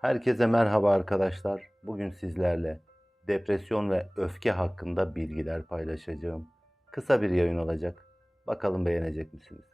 Herkese merhaba arkadaşlar. Bugün sizlerle depresyon ve öfke hakkında bilgiler paylaşacağım. Kısa bir yayın olacak. Bakalım beğenecek misiniz?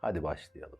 Hadi başlayalım.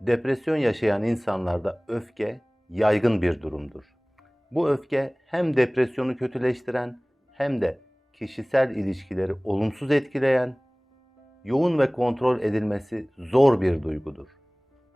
Depresyon yaşayan insanlarda öfke yaygın bir durumdur. Bu öfke hem depresyonu kötüleştiren hem de kişisel ilişkileri olumsuz etkileyen, yoğun ve kontrol edilmesi zor bir duygudur.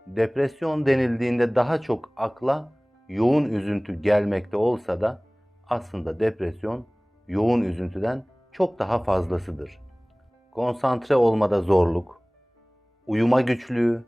Depresyon denildiğinde daha çok akla yoğun üzüntü gelmekte olsa da aslında depresyon yoğun üzüntüden çok daha fazlasıdır. Konsantre olmada zorluk, uyuma güçlüğü,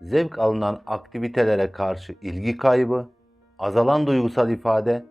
zevk alınan aktivitelere karşı ilgi kaybı, azalan duygusal ifade,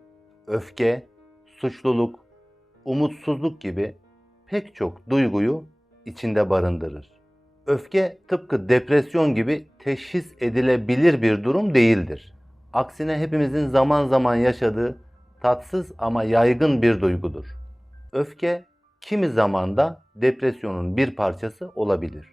öfke, suçluluk, umutsuzluk gibi pek çok duyguyu içinde barındırır. Öfke tıpkı depresyon gibi teşhis edilebilir bir durum değildir. Aksine hepimizin zaman zaman yaşadığı tatsız ama yaygın bir duygudur. Öfke kimi zaman da depresyonun bir parçası olabilir.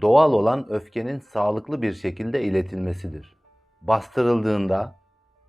Doğal olan öfkenin sağlıklı bir şekilde iletilmesidir. Bastırıldığında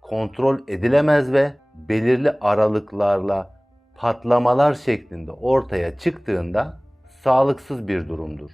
kontrol edilemez ve belirli aralıklarla patlamalar şeklinde ortaya çıktığında sağlıksız bir durumdur.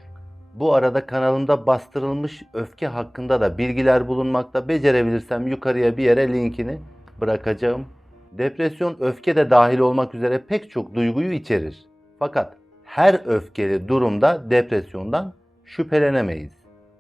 Bu arada kanalımda bastırılmış öfke hakkında da bilgiler bulunmakta. Becerebilirsem yukarıya bir yere linkini bırakacağım. Depresyon öfke de dahil olmak üzere pek çok duyguyu içerir. Fakat her öfkeli durumda depresyondan şüphelenemeyiz.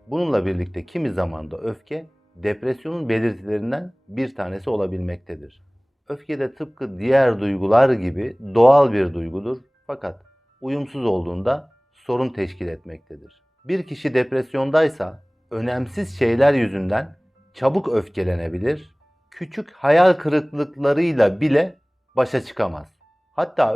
Bununla birlikte kimi zaman da öfke depresyonun belirtilerinden bir tanesi olabilmektedir. Öfke de tıpkı diğer duygular gibi doğal bir duygudur fakat uyumsuz olduğunda sorun teşkil etmektedir. Bir kişi depresyondaysa önemsiz şeyler yüzünden çabuk öfkelenebilir, küçük hayal kırıklıklarıyla bile başa çıkamaz. Hatta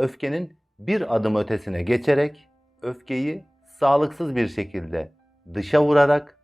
öfkenin bir adım ötesine geçerek öfkeyi sağlıksız bir şekilde dışa vurarak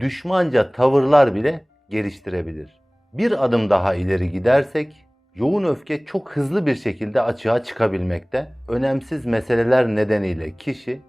düşmanca tavırlar bile geliştirebilir. Bir adım daha ileri gidersek yoğun öfke çok hızlı bir şekilde açığa çıkabilmekte. Önemsiz meseleler nedeniyle kişi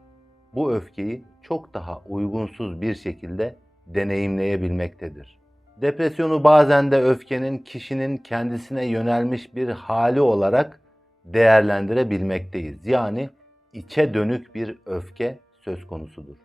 bu öfkeyi çok daha uygunsuz bir şekilde deneyimleyebilmektedir. Depresyonu bazen de öfkenin kişinin kendisine yönelmiş bir hali olarak değerlendirebilmekteyiz. Yani içe dönük bir öfke söz konusudur.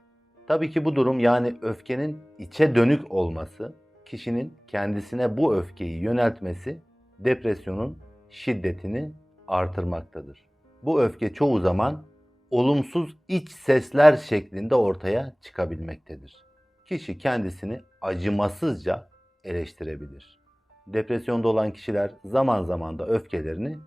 Tabii ki bu durum yani öfkenin içe dönük olması, kişinin kendisine bu öfkeyi yöneltmesi depresyonun şiddetini artırmaktadır. Bu öfke çoğu zaman olumsuz iç sesler şeklinde ortaya çıkabilmektedir. Kişi kendisini acımasızca eleştirebilir. Depresyonda olan kişiler zaman zaman da öfkelerini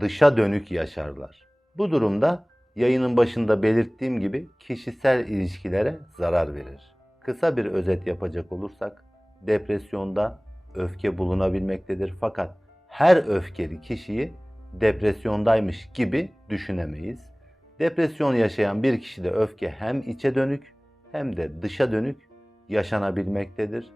dışa dönük yaşarlar. Bu durumda yayının başında belirttiğim gibi kişisel ilişkilere zarar verir. Kısa bir özet yapacak olursak depresyonda öfke bulunabilmektedir fakat her öfkeli kişiyi depresyondaymış gibi düşünemeyiz. Depresyon yaşayan bir kişide öfke hem içe dönük hem de dışa dönük yaşanabilmektedir.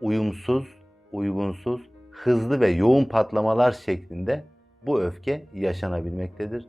Uyumsuz, uygunsuz, hızlı ve yoğun patlamalar şeklinde bu öfke yaşanabilmektedir.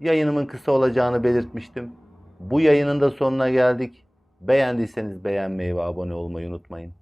Yayınımın kısa olacağını belirtmiştim. Bu yayının da sonuna geldik. Beğendiyseniz beğenmeyi ve abone olmayı unutmayın.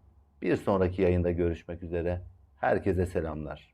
Bir sonraki yayında görüşmek üzere. Herkese selamlar.